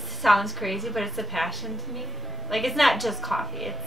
sounds crazy, but it's a passion to me. Like it's not just coffee. It's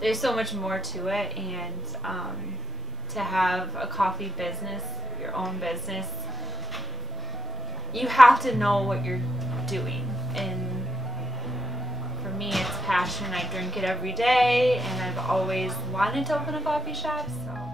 there's so much more to it, and um, to have a coffee business, your own business, you have to know what you're doing. And for me, it's passion. I drink it every day, and I've always wanted to open a coffee shop. So.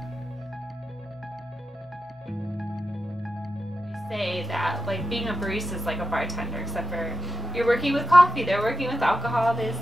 Say that like being a barista is like a bartender except for you're working with coffee they're working with alcohol there's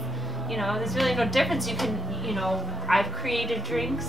you know there's really no difference. You can you know i've created drinks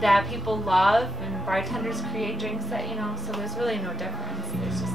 that people love and bartenders create drinks that you know so there's really no difference. There's just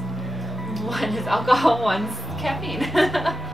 one is alcohol one's caffeine.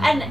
And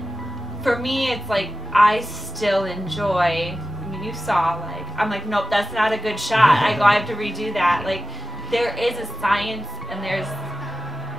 for me it's like i still enjoy i mean you saw like i'm like nope that's not a good shot. I go i have to redo that. Like there is a science and there's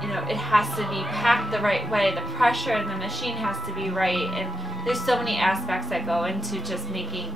you know it has to be packed the right way. The pressure in the machine has to be right. And there's so many aspects that go into just making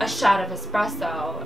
a shot of espresso.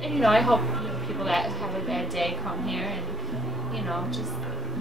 And you know i hope you know, people that have a bad day come here and you know just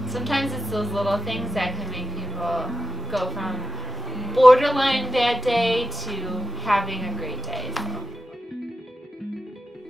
sometimes it's those little things that can make people go from borderline bad day to having a great day so.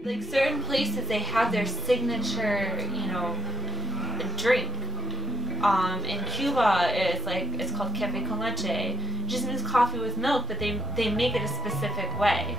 Like certain places they have their signature you know drink. Um, in Cuba it's like it's called cafe con leche it just means coffee with milk but they they make it a specific way.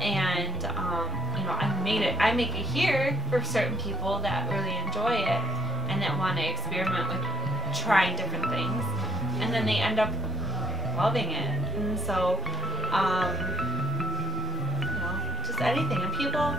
And um, you know I made it I make it here for certain people that really enjoy it and that want to experiment with trying different things and then they end up loving it and so um, you know just anything and people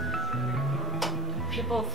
people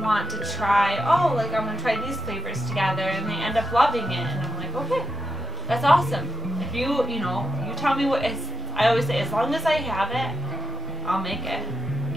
want to try, oh, like I'm gonna try these flavors together, and they end up loving it, and I'm like, okay, that's awesome. If you, you know, you tell me what I always say, as long as I have it, I'll make it.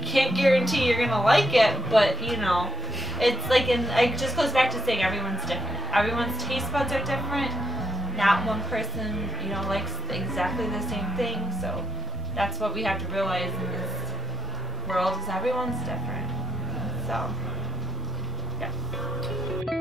Can't guarantee you're gonna like it, but you know, it's like, and it just goes back to saying everyone's different. Everyone's taste buds are different. Not one person, you know, likes exactly the same thing. So that's what we have to realize in this world is everyone's different. So, yeah.